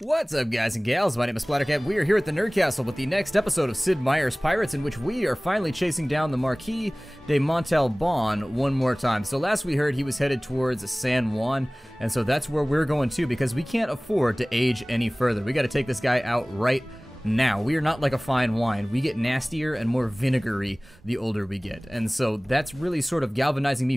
What's up, guys and gals? My name is Splattercat. We are here at the Nerd Castle with the next episode of Sid Meier's Pirates, in which we are finally chasing down the Marquis de Montalban one more time. So last we heard he was headed towards San Juan, and so that's where we're going to because we can't afford to age any further. We got to take this guy out right now. We are not like a fine wine. We get nastier and more vinegary the older we get. And so that's really sort of galvanizing me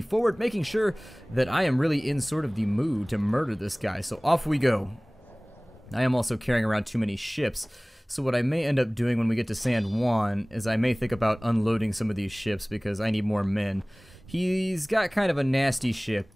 forward, making sure that I am really in sort of the mood to murder this guy. So off we go. I am also carrying around too many ships. So what I may end up doing when we get to San Juan is I may think about unloading some of these ships because I need more men. He's got kind of a nasty ship.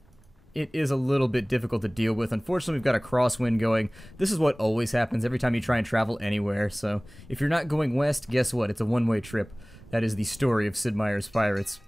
It is a little bit difficult to deal with. Unfortunately, we've got a crosswind going. This is what always happens every time you try and travel anywhere. So if you're not going west, guess what? It's a one-way trip. That is the story of Sid Meier's Pirates.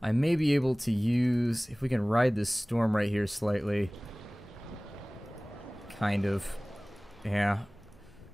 I may be able to use, if we can ride this storm right here slightly, kind of. Yeah.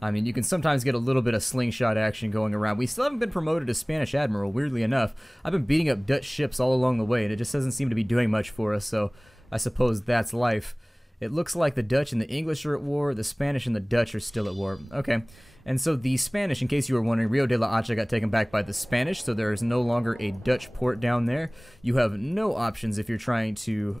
I mean, you can sometimes get a little bit of slingshot action going around. We still haven't been promoted to Spanish Admiral, weirdly enough. I've been beating up Dutch ships all along the way, and it just doesn't seem to be doing much for us, so I suppose that's life. It looks like the Dutch and the English are at war, the Spanish and the Dutch are still at war. Okay. And so the Spanish, in case you were wondering, Rio de la Hacha got taken back by the Spanish, so there is no longer a Dutch port down there. You have no options if you're trying to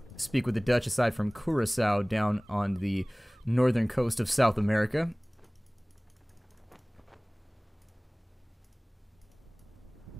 speak with the Dutch aside from Curacao down on the northern coast of South America.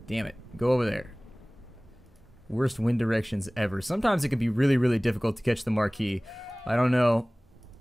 Damn it. Go over there. Worst wind directions ever. Sometimes it can be really, really difficult to catch the Marquis. I don't know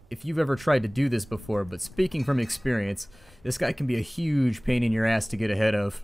if you've ever tried to do this before, but speaking from experience, this guy can be a huge pain in your ass to get ahead of.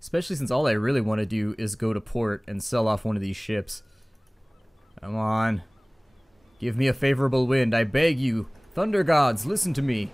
Especially since all I really want to do is go to port and sell off one of these ships. Come on. Give me a favorable wind, I beg you. Thunder gods, listen to me.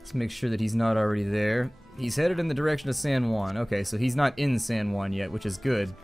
Let's make sure that he's not already there. He's headed in the direction of San Juan. Okay, so he's not in San Juan yet, which is good.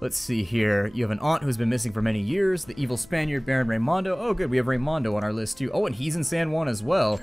Let's see here. You have an aunt who's been missing for many years. The evil Spaniard, Baron Raimondo. Oh, good. We have Raimondo on our list, too. Oh, and he's in San Juan as well.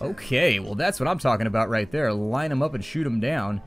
Okay, well, that's what I'm talking about right there. Line him up and shoot him down.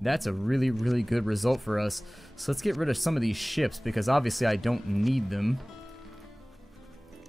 That's a really, really good result for us. So let's get rid of some of these ships because obviously I don't need them.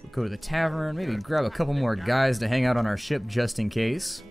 We'll go to the tavern, maybe grab a couple more guys to hang out on our ship just in case.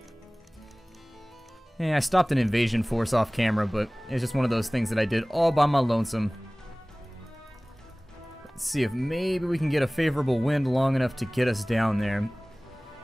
Yeah, I stopped an invasion force off camera, but it's just one of those things that I did all by my lonesome. Let's see if maybe we can get a favorable wind long enough to get us down there.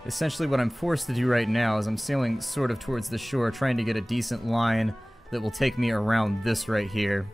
Essentially what I'm forced to do right now is I'm sailing sort of towards the shore, trying to get a decent line that will take me around this right here.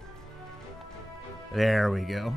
There we go.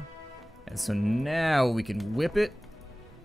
And so now we can whip it,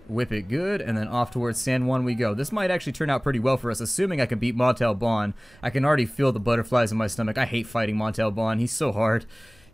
whip it good, and then off towards San Juan we go. This might actually turn out pretty well for us, assuming I can beat Montel Montalban. I can already feel the butterflies in my stomach. I hate fighting Montel Montalban. He's so hard.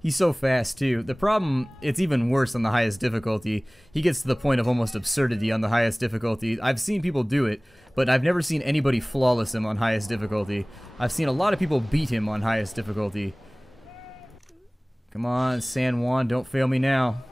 He's so fast, too. The problem, it's even worse on the highest difficulty. He gets to the point of almost absurdity on the highest difficulty. I've seen people do it, but I've never seen anybody flawless him on highest difficulty. I've seen a lot of people beat him on highest difficulty. Come on, San Juan, don't fail me now.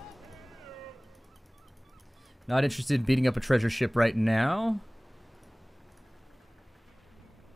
Not interested in beating up a treasure ship right now.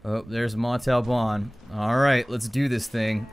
Oh, there's Montalban. Alright, let's do this thing.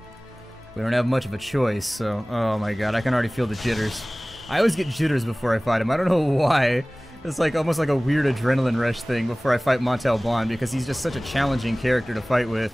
We don't have much of a choice, so... Oh my god, I can already feel the jitters. I always get jitters before I fight him. I don't know why. It's like almost like a weird adrenaline rush thing before I fight Montalban because he's just such a challenging character to fight with.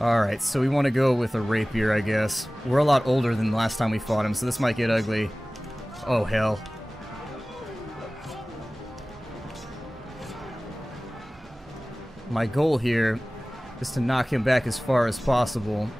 Alright, so we want to go with a rapier, I guess. We're a lot older than the last time we fought him, so this might get ugly. Oh, hell. My goal here is to knock him back as far as possible.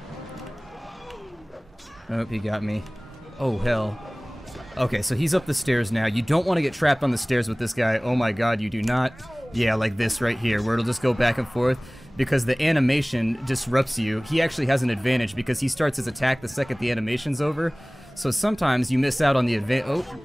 Oh, he got me. Oh, hell. Okay, so he's up the stairs now. You don't want to get trapped on the stairs with this guy. Oh my god, you do not. Yeah, like this right here, where it'll just go back and forth. Because the animation disrupts you. He actually has an advantage because he starts his attack the second the animation's over. So sometimes you miss out on the advantage. Oh.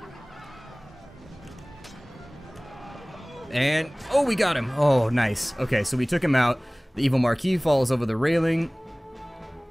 And, oh, we got him. Oh, nice. Okay, so we took him out. The Evil Marquis falls over the railing.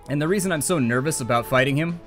And the reason I'm so nervous about fighting him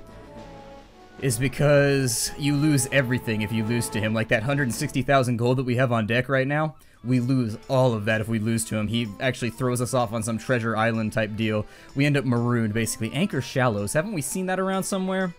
is because you lose everything if you lose to him. Like that 160,000 gold that we have on deck right now. we lose all of that if we lose to him. He actually throws us off on some treasure island type deal. We end up marooned, basically. Anchor Shallows. Haven't we seen that around somewhere?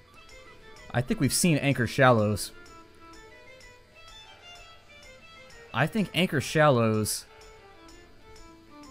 I think we've seen Anchor Shallows. I think Anchor Shallows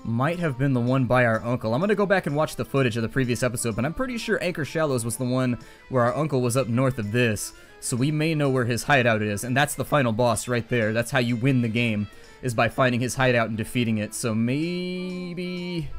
might have been the one by our uncle. I'm going to go back and watch the footage of the previous episode, but I'm pretty sure Anchor Shallows was the one where our uncle was up north of this, so we may know where his hideout is, and that's the final boss right there. That's how you win the game, is by finding his hideout and defeating it, so maybe...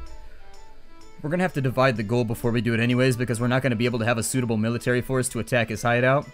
We're going to have to divide the gold before we do it anyways, because we're not going to be able to have a suitable military force to attack his hideout.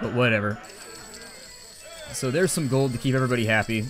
But whatever. So there's some gold to keep everybody happy.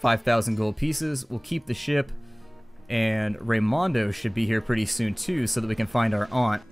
5,000 gold pieces. We'll keep the ship. And Raymondo should be here pretty soon too, so that we can find our aunt.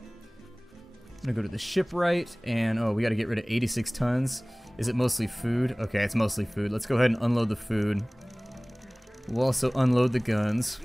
I'm gonna go to the shipwright, and oh, we gotta get rid of 86 tons. Is it mostly food? Okay, it's mostly food. Let's go ahead and unload the food. We'll also unload the guns.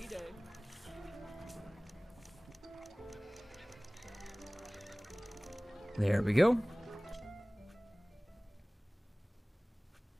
There we go.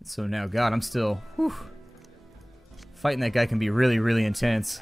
So now, God, I'm still... Whew, Fighting that guy can be really, really intense.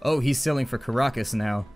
Oh, he's selling for Caracas now.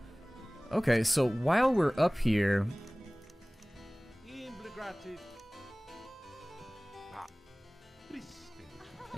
Okay, so while we're up here...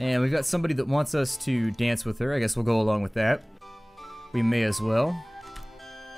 And we've got somebody that wants us to dance with her. I guess we'll go along with that. We may as well.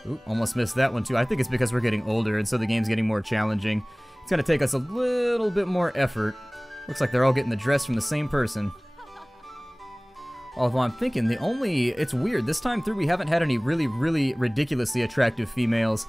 Ooh, almost missed that one too. I think it's because we're getting older and so the game's getting more challenging. It's to take us a little bit more effort. Looks like they're all getting the dress from the same person. Although I'm thinking the only... It's weird. This time through we haven't had any really, really ridiculously attractive females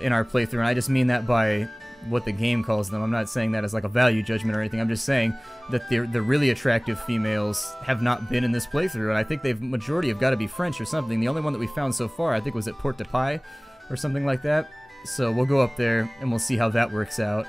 in our playthrough. And I just mean that by what the game calls them. I'm not saying that as like a value judgment or anything. I'm just saying that the the really attractive females have not been in this playthrough. And I think they've majority have got to be French or something. The only one that we found so far I think was at Port de Paix or something like that. So we'll go up there and we'll see how that works out.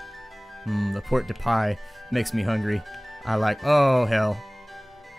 Hmm, the Port de Paix makes me hungry. I like, oh hell.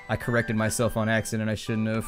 I corrected myself on accident, I shouldn't have.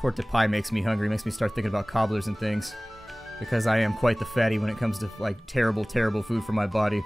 Port de Paix makes me hungry, makes me start thinking about cobblers and things. Because I am quite the fatty when it comes to, like, terrible, terrible food for my body.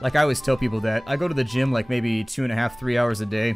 Like, I always tell people that. I go to the gym, like, maybe two and a half, three hours a day.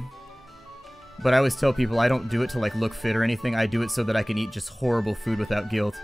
But I always tell people I don't do it to, like, look fit or anything. I do it so that I can eat just horrible food without guilt.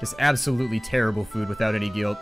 Just absolutely terrible food without any guilt.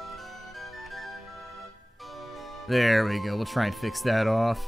There we go. We'll try and fix that off.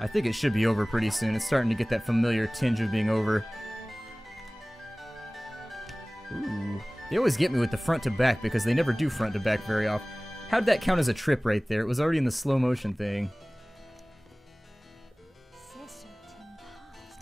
I think it should be over pretty soon. It's starting to get that familiar tinge of being over. Ooh. They always get me with the front to back because they never do front to back very often. How'd that count as a trip right there? It was already in the slow motion thing.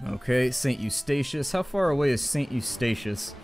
Okay, St. Eustatius. How far away is St. Eustatius?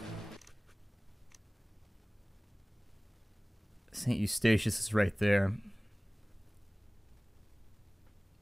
St. Eustatius is right there.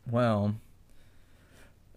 Well,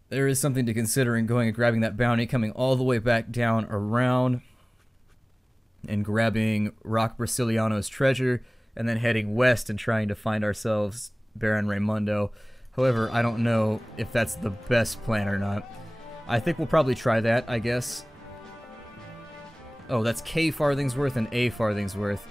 there is something to consider in going and grabbing that bounty, coming all the way back down around and grabbing Rock Brasiliano's treasure, and then heading west and trying to find ourselves Baron Raymundo. However, I don't know if that's the best plan or not. I think we'll probably try that, I guess. Oh, that's K Farthingsworth and A Farthingsworth.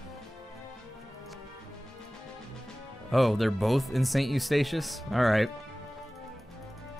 Oh, they're both in St. Eustatius? Alright.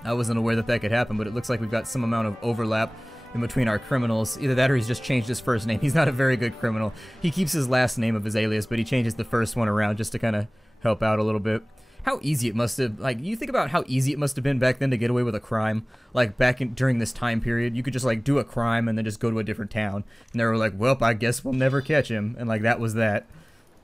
I wasn't aware that that could happen, but it looks like we've got some amount of overlap in between our criminals. Either that or he's just changed his first name. He's not a very good criminal. He keeps his last name of his alias, but he changes the first one around just to kind of help out a little bit. How easy it must have, like, you think about how easy it must have been back then to get away with a crime. Like, back in, during this time period, you could just, like, do a crime and then just go to a different town. And they were like, well, I guess we'll never catch him. And, like, that was that.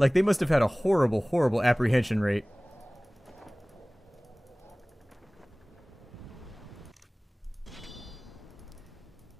Like, they must have had a horrible, horrible apprehension rate.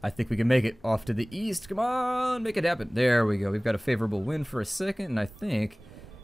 I think we can make it off to the east. Come on, make it happen. There we go. We've got a favorable wind for a second, and I think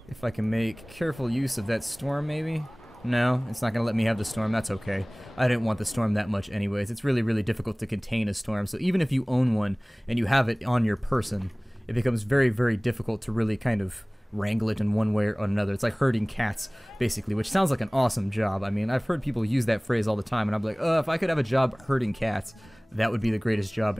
if I can make careful use of that storm, maybe? No, it's not going to let me have the storm. That's okay. I didn't want the storm that much anyways. It's really, really difficult to contain a storm. So even if you own one and you have it on your person, it becomes very, very difficult to really kind of wrangle it in one way or another. It's like herding cats, basically, which sounds like an awesome job. I mean, I've heard people use that phrase all the time, and I'm like, oh, if I could have a job herding cats, that would be the greatest job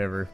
ever.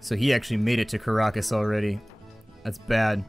So he actually made it to Caracas already. That's bad.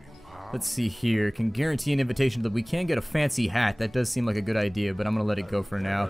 Let's see here. Can guarantee an invitation that. We can get a fancy hat. That does seem like a good idea, but I'm going to let it go for now.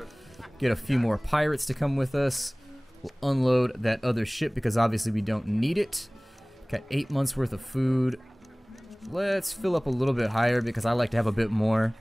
Get a few more pirates to come with us. We'll unload that other ship because obviously we don't need it. Got eight months worth of food. Let's fill up a little bit higher because I like to have a bit more.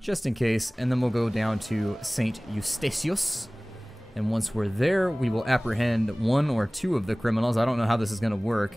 Just in case. And then we'll go down to St. Eustatius. And once we're there, we will apprehend one or two of the criminals. I don't know how this is going to work.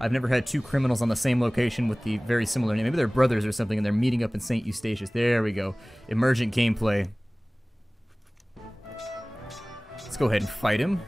I've never had two criminals on the same location with the very similar name. Maybe they're brothers or something and they're meeting up in St. Eustatius. There we go. Emergent gameplay. Let's go ahead and fight him.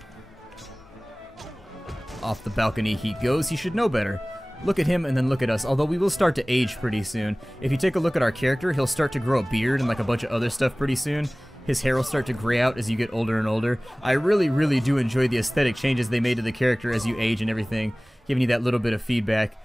Off the balcony he goes. He should know better. Look at him and then look at us, although we will start to age pretty soon. If you take a look at our character, he'll start to grow a beard and like a bunch of other stuff pretty soon. His hair will start to gray out as you get older and older. I really, really do enjoy the aesthetic changes they made to the character as you age and everything, giving you that little bit of feedback.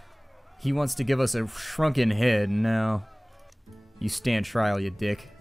He wants to give us a shrunken head. No. You stand trial, you dick.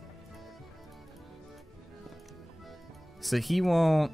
So he won't...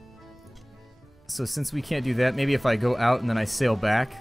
So since we can't do that, maybe if I go out and then I sail back...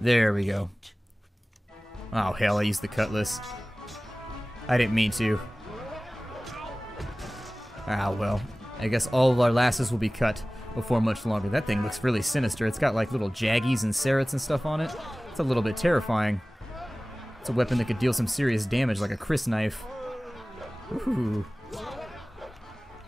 There we go. Oh, hell, I used the cutlass. I didn't mean to. Ah, well. I guess all of our lasses will be cut before much longer. That thing looks really sinister. It's got like little jaggies and serrats and stuff on it. It's a little bit terrifying. It's a weapon that could deal some serious damage, like a crysknife. Ooh.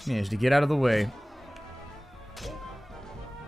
Managed to get out of the way.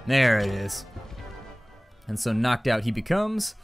There it is. And so knocked out he becomes.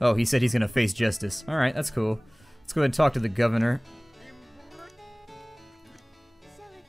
Oh, he said he's going to face justice. Alright, that's cool. Let's go ahead and talk to the governor.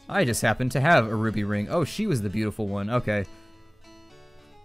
I just happen to have a ruby ring. Oh, she was the beautiful one. Okay.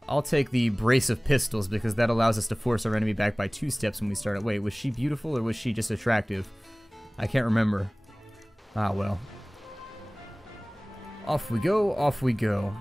I'll take the brace of pistols because that allows us to force our enemy back by two steps when we start. Wait, was she beautiful or was she just attractive? I can't remember. Ah, well. Off we go, off we go.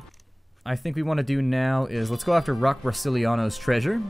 I think we want to do now is let's go after Rock Brasiliano's treasure.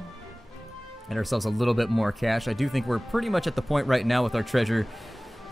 And ourselves a little bit more cash. I do think we're pretty much at the point right now with our treasure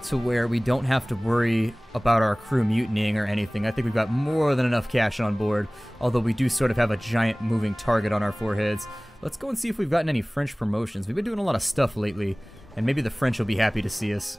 to where we don't have to worry about our crew mutinying or anything. I think we've got more than enough cash on board, although we do sort of have a giant moving target on our foreheads. Let's go and see if we've gotten any French promotions. We've been doing a lot of stuff lately, and maybe the French will be happy to see us.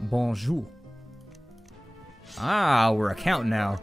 Bonjour. Ah, we're a count now.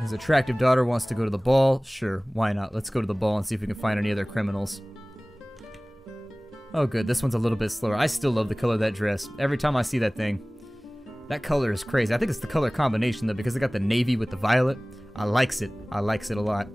His attractive daughter wants to go to the ball. Sure, why not? Let's go to the ball and see if we can find any other criminals. Oh good, this one's a little bit slower. I still love the color of that dress. Every time I see that thing. That color is crazy. I think it's the color combination though because it got the navy with the violet. I likes it. I likes it a lot.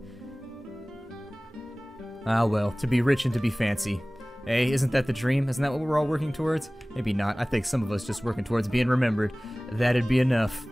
Ah well, to be rich and to be fancy. Hey, isn't that the dream? Isn't that what we're all working towards? Maybe not. I think some of us just working towards being remembered. That'd be enough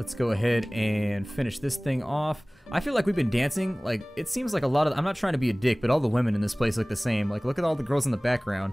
let's go ahead and finish this thing off. I feel like we've been dancing, like, it seems like a lot of, I'm not trying to be a dick, but all the women in this place look the same. Like, look at all the girls in the background.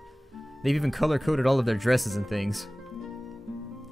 They've even color-coded all of their dresses and things.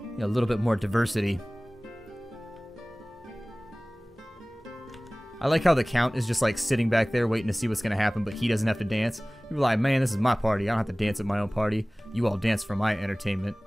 You know, a little bit more diversity. I like how the Count is just like sitting back there waiting to see what's to happen, but he doesn't have to dance. You're like, man, this is my party. I don't have to dance at my own party. You all dance for my entertainment.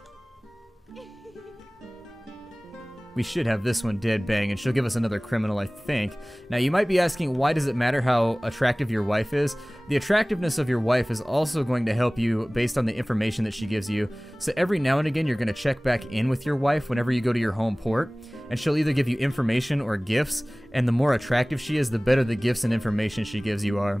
We should have this one dead bang, and she'll give us another criminal, I think. Now, you might be asking, why does it matter how attractive your wife is? The attractiveness of your wife is also going to help you based on the information that she gives you. So every now and again, you're going to check back in with your wife whenever you go to your home port, and she'll either give you information or gifts, and the more attractive she is, the better the gifts and information she gives you are.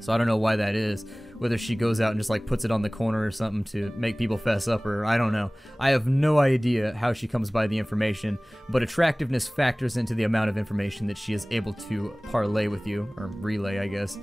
So I don't know why that is whether she goes out and just like puts it on the corner or something to make people fess up or I don't know. I have no idea how she comes by the information, but attractiveness factors into the amount of information that she is able to parlay with you, or relay, I guess.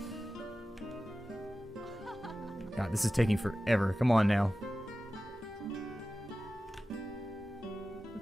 God, this is taking forever. Come on now.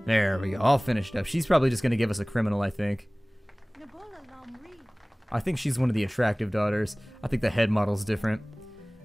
There we go. All finished up. She's probably just going to give us a criminal, I think. I think she's one of the attractive daughters. I think the head model's different.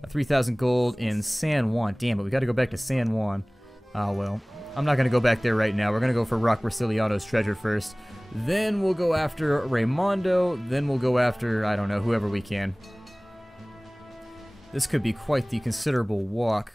A 3,000 gold in San Juan. Damn it, we gotta go back to San Juan. Ah, well. I'm not gonna go back there right now. We're gonna go for Rock Brasiliano's treasure first. Then we'll go after Raimondo. Then we'll go after, I don't know, whoever we can. This could be quite the considerable walk.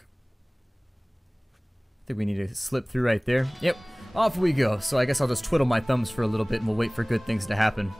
I think we need to slip through right there. Yep, off we go. So I guess I'll just twiddle my thumbs for a little bit and we'll wait for good things to happen.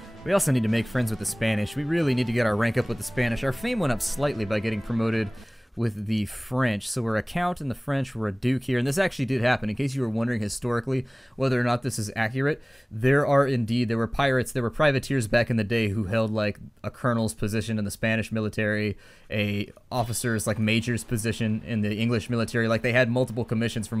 We also need to make friends with the Spanish. We really need to get our rank up with the Spanish. Our fame went up slightly by getting promoted with the French. So we're a count in the French, we're a duke here. And this actually did happen. In case you were wondering historically whether or not this is accurate, there are indeed, there were pirates, there were privateers back in the day who held like a colonel's position in the Spanish military, a officer's like major's position in the English military. Like they had multiple commissions from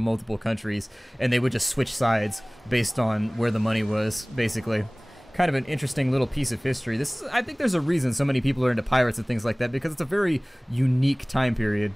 multiple countries and they would just switch sides based on where the money was, basically kind of an interesting little piece of history. This is, I think there's a reason so many people are into pirates and things like that because it's a very unique time period.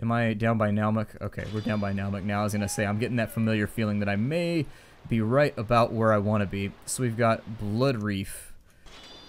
Am I down by Nalmuk? Okay, we're down by Nalmuk now. I was going to say, I'm getting that familiar feeling that I may be right about where I want to be. So we've got Blood Reef.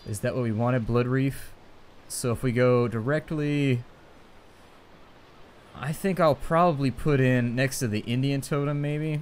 Is that what we wanted, Blood Reef? So if we go directly... I think I'll probably put in next to the Indian totem, maybe.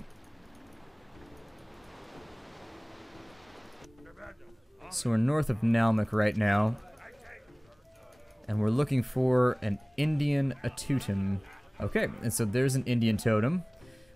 So we're north of Nalmuk right now. And we're looking for an Indian Atutum. Okay, and so there's an Indian totem.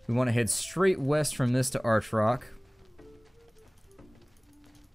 We want to head straight west from this to Archrock.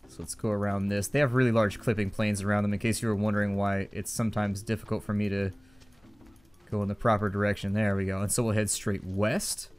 So let's go around this. They have really large clipping planes around them in case you were wondering why it's sometimes difficult for me to go in the proper direction. There we go. And so we'll head straight west.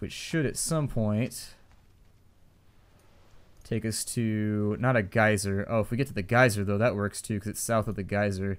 Which should at some point Take us to, not a geyser. Oh, if we get to the geyser, though, that works too, because it's south of the geyser.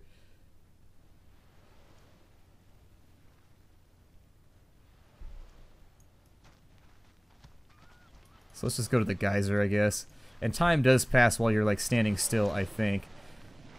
So let's just go to the geyser, I guess. And time does pass while you're, like, standing still, I think.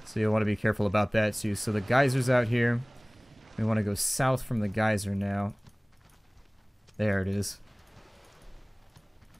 So you'll want to be careful about that, too. So the geyser's out here. We want to go south from the geyser now. There it is.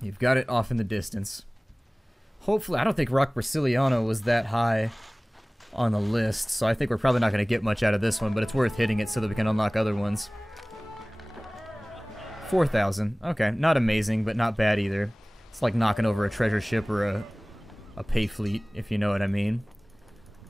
You've got it off in the distance. Hopefully, I don't think Rock Brasiliano was that high on the list, so I think we're probably not going to get much out of this one, but it's worth hitting it so that we can unlock other ones. 4,000. Okay, not amazing, but not bad either. It's like knocking over a treasure ship or a, a pay fleet, if you know what I mean.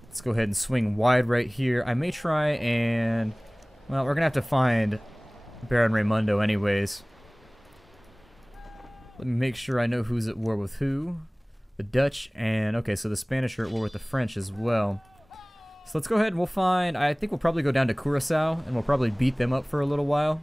Let's go ahead and swing wide right here. I may try and... Well, we're going to have to find Baron Raimundo anyways. Let me make sure I know who's at war with who. The Dutch and, okay, so the Spanish are at war with the French as well. So let's go ahead and we'll find, I think we'll probably go down to Curacao and we'll probably beat them up for a little while.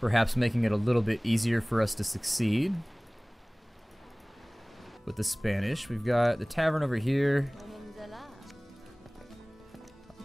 Perhaps making it a little bit easier for us to succeed. With the Spanish. We've got the tavern over here.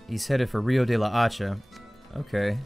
He's headed for Rio de la Hacha. Okay.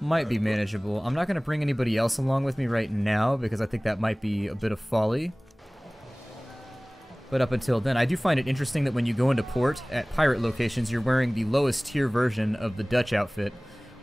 Might be manageable. I'm not going to bring anybody else along with me right now because I think that might be a bit of folly. But up until then, I do find it interesting that when you go into port at pirate locations, you're wearing the lowest tier version of the Dutch outfit.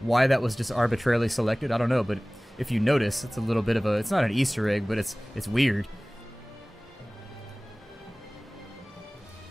Why that was just arbitrarily selected, I don't know, but if you notice, it's a little bit of a, it's not an Easter egg, but it's, it's weird.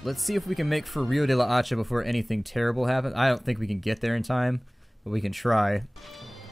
Let's see if we can make for Rio de la Hacha before anything terrible happens. I don't think we can get there in time, but we can try.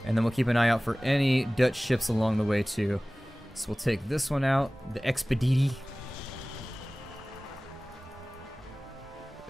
And then we'll keep an eye out for any Dutch ships along the way too. So we'll take this one out, the Expediti.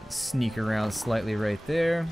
Sneak around slightly right there.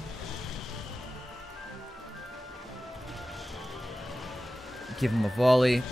Give him a volley.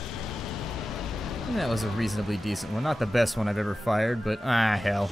And that was a reasonably decent one. Not the best one I've ever fired, but ah, hell.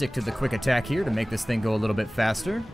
Stick to the quick attack here to make this thing go a little bit faster.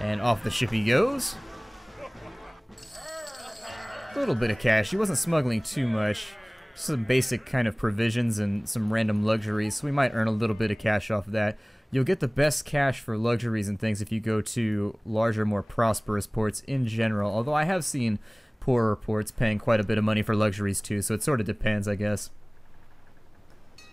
And off the ship he goes. A little bit of cash. He wasn't smuggling too much. Just Some basic kind of provisions and some random luxuries, so we might earn a little bit of cash off of that. You'll get the best cash for luxuries and things if you go to larger, more prosperous ports in general, although I have seen poorer ports paying quite a bit of money for luxuries too, so it sort of depends, I guess.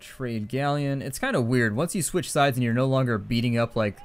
Trade Galleon. It's kind of weird. Once you switch sides and you're no longer beating up, like...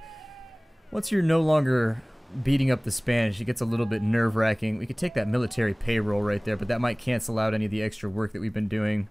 Once you're no longer beating up the Spanish, it gets a little bit nerve-wracking. We could take that military payroll right there, but that might cancel out any of the extra work that we've been doing.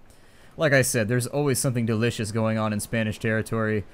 Like I said, there's always something delicious going on in Spanish territory.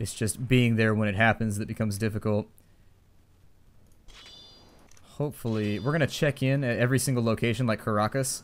It's just being there when it happens that becomes difficult. Hopefully, we're going to check in at every single location like Caracas,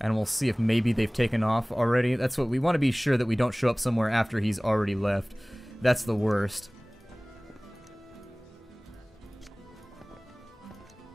and we'll see if maybe they've taken off already. That's what we want to be sure that we don't show up somewhere after he's already left. That's the worst.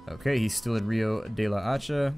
Okay, he's still at Rio de la Hacha.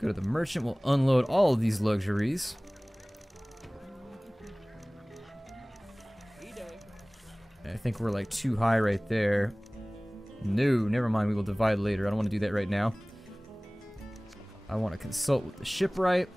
Go to the merchant. We'll unload all of these luxuries. I think we're like too high right there. No, never mind. We will divide later. I don't want to do that right now. I want to consult with the shipwright.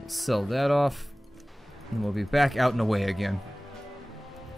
We'll sell that off. And we'll be back out and away again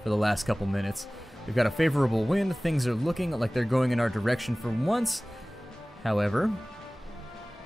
for the last couple minutes. We've got a favorable wind. Things are looking like they're going in our direction for once. However,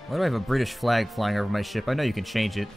why do I have a British flag flying over my ship? I know you can change it.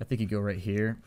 I think you go right here.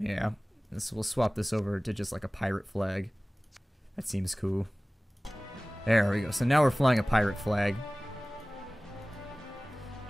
Yeah. This, we'll swap this over to just like a pirate flag. That seems cool. There we go. So now we're flying a pirate flag.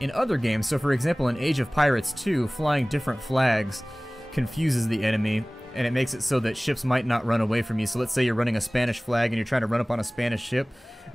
In other games, so for example in Age of Pirates 2, flying different flags confuses the enemy and it makes it so that ships might not run away from you. So let's say you're running a Spanish flag and you're trying to run up on a Spanish ship,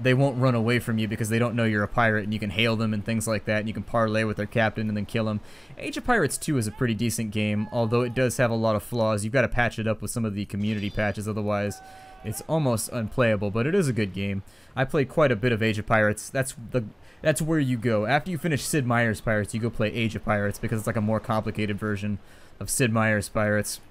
they won't run away from you because they don't know you're a pirate and you can hail them and things like that and you can parlay with their captain and then kill them. Age of Pirates 2 is a pretty decent game, although it does have a lot of flaws. You've got to patch it up with some of the community patches, otherwise it's almost unplayable, but it is a good game. I played quite a bit of Age of Pirates. That's the that's where you go. After you finish Sid Meier's Pirates, you go play Age of Pirates because it's like a more complicated version of Sid Meier's Pirates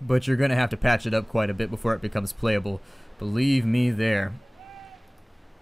but you're going to have to patch it up quite a bit before it becomes playable. Believe me there.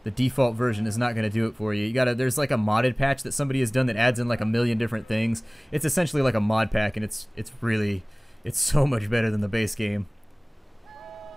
The default version is not going to do it for you. You gotta. There's like a modded patch that somebody has done that adds in like a million different things. It's essentially like a mod pack, and it's it's really it's so much better than the base game.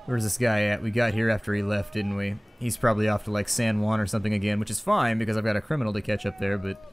Where's this guy at? We got here after he left, didn't we? He's probably off to like San Juan or something again, which is fine because I've got a criminal to catch up there, but...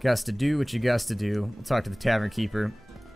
Got to do what you got to do. We'll talk to the tavern keeper.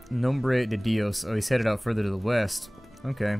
Nombre de Dios. Oh, he's headed out further to the west. Okay.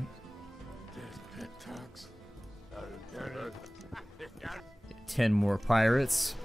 Ten more pirates.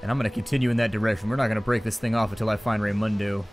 And I'm going to continue in that direction. We're not going to break this thing off until I find Raimundo.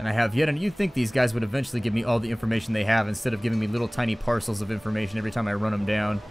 And I have yet, and you'd think these guys would eventually give me all the information they have instead of giving me little tiny parcels of information every time I run them down.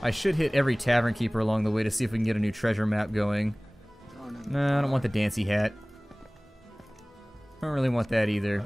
I should hit every tavern keeper along the way to see if we can get a new treasure map going. No, I don't want the Dancy hat. I don't really want that either.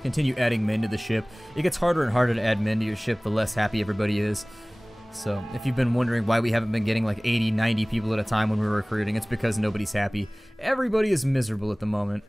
Continue adding men to the ship. It gets harder and harder to add men to your ship the less happy everybody is. So, if you've been wondering why we haven't been getting like 80, 90 people at a time when we're recruiting, it's because nobody's happy. Everybody is miserable at the moment.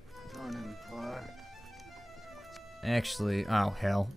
Actually, oh hell.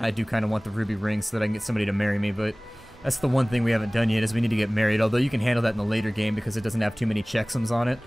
I do kind of want the ruby ring so that I can get somebody to marry me, but that's the one thing we haven't done yet is we need to get married, although you can handle that in the later game because it doesn't have too many checksums on it.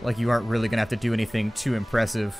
Like, you aren't really going to have to do anything too impressive.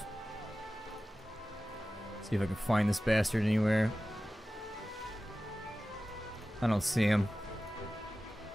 See if I can find this bastard anywhere. I don't see him.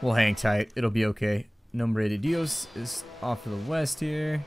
We'll hang tight. It'll be okay. Nombre de Dios is off to the west here.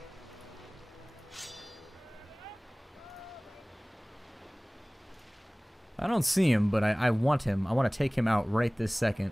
I don't see him, but I, I want him. I want to take him out right this second.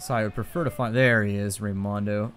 So I would prefer to find... There he is, Raimondo.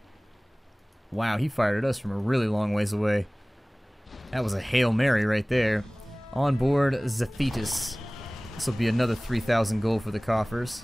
Wow, he fired at us from a really long ways away. That was a Hail Mary right there. On board Zethetus. This will be another 3,000 gold for the coffers.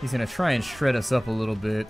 He's going to try and shred us up a little bit.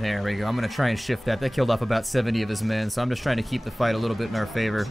There we go. I'm going to try and shift that. That killed off about 70 of his men, so I'm just trying to keep the fight a little bit in our favor.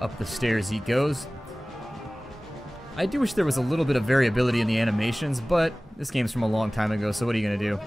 Up the stairs he goes. I do wish there was a little bit of variability in the animations, but this game's from a long time ago, so what are you going to do?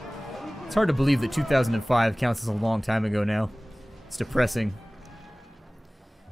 It's hard to believe that 2005 counts as a long time ago now. It's depressing.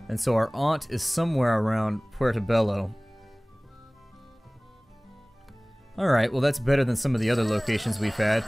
And so our aunt is somewhere around Puerto Bello. Alright, well that's better than some of the other locations we've had.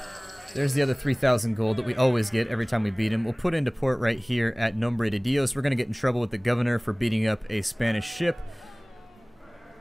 There's the other 3,000 gold that we always get every time we beat him. We'll put into port right here at Nombre de Dios. We're going to get in trouble with the governor for beating up a Spanish ship.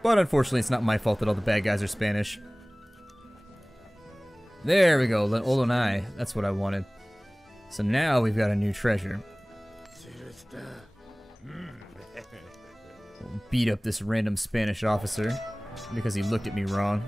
But unfortunately, it's not my fault that all the bad guys are Spanish. There we go, Olonai. That's what I wanted. So now we've got a new treasure. We'll beat up this random Spanish officer. because he looked at me wrong.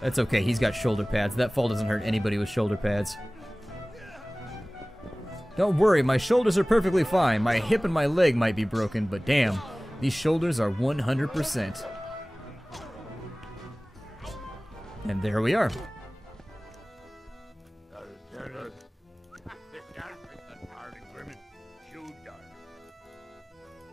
That's okay, he's got shoulder pads. That fall doesn't hurt anybody with shoulder pads. Don't worry, my shoulders are perfectly fine. My hip and my leg might be broken, but damn, these shoulders are 100%. And there we are.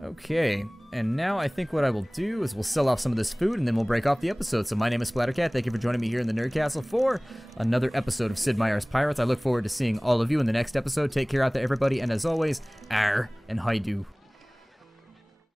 Okay, and now I think what I will do is we'll sell off some of this food and then we'll break off the episode. So my name is Splattercat. Thank you for joining me here in the Nerd Castle for another episode of Sid Meier's Pirates. I look forward to seeing all of you in the next episode. Take care out there, everybody, and as always, ar and hi do.